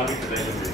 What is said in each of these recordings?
I'll get to.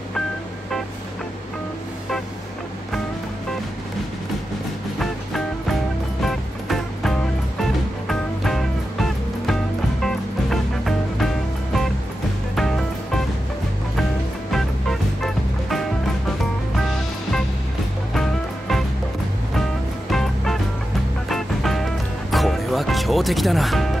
強敵だな。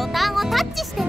ボタンをタッチして